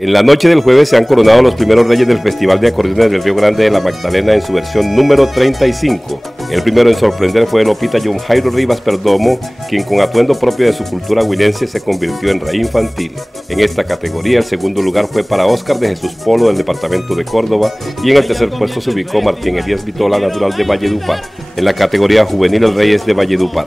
En la noche del jueves se han coronado los primeros reyes del Festival de Acordeones del Río Grande de la Magdalena en su versión número 35. El primero en sorprender fue el Opita John Jairo Rivas Perdomo, quien con atuendo propio de su cultura huilense se convirtió en rey infantil. En esta categoría el segundo lugar fue para Óscar de Jesús Polo del departamento de Córdoba y en el tercer puesto se ubicó Martín Elías Vitola, natural de Valledupar. En la categoría juvenil el rey es de Valledupar.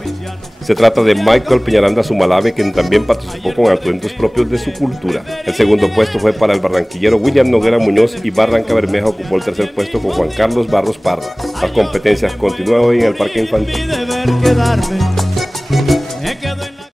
Se trata de Michael Peñaranda Sumalave, quien también participó con atuendos propios de su cultura. El segundo puesto fue para el barranquillero William Noguera Muñoz y Barranca Bermeja ocupó el tercer puesto con Juan Carlos Barros Parra. Las competencias continúan hoy en el Parque Infantil.